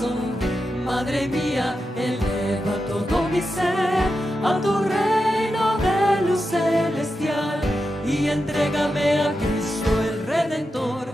Madre mía, eleva todo mi ser a tu reino de luz celestial y entrégame a Cristo el Redentor.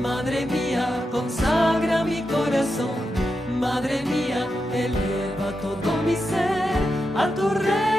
Madre mía, consagra mi corazón. Madre mía, eleva todo mi ser a tu reino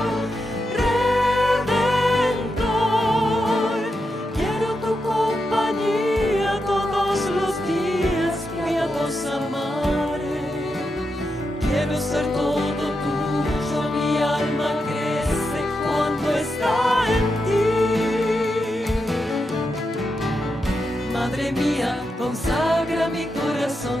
Madre mía, consagra mi corazón.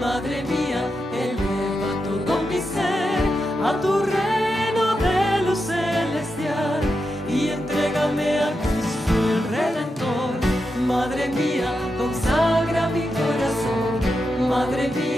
Madre mía, eleva todo mi ser a tu reino de luz celestial y entrégame a Cristo el Redentor. Madre mía, consagra mi corazón. Madre mía,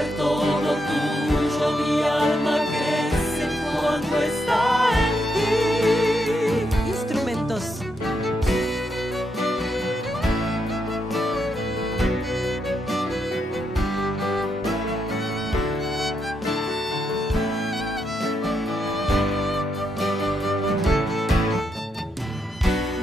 ser todo tuyo, mi alma crece cuando está en ti. Instrumentos.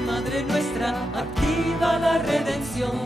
Madre nuestra, activa la redención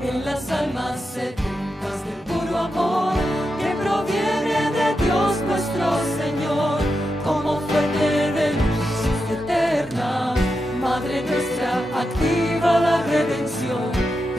en las almas sedientas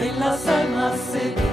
en las almas sedientas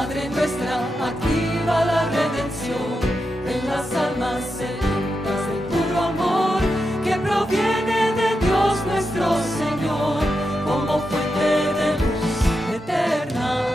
Madre nuestra, activa la redención en las almas sedientas del puro amor que proviene de Dios nuestro Señor, como fuente de luz eterna.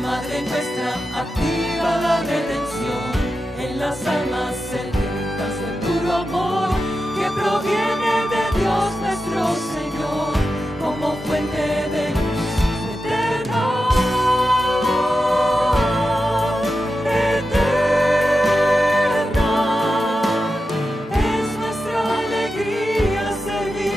Madre nuestra, activa la redención en las almas sedientas del puro amor que proviene de Dios nuestro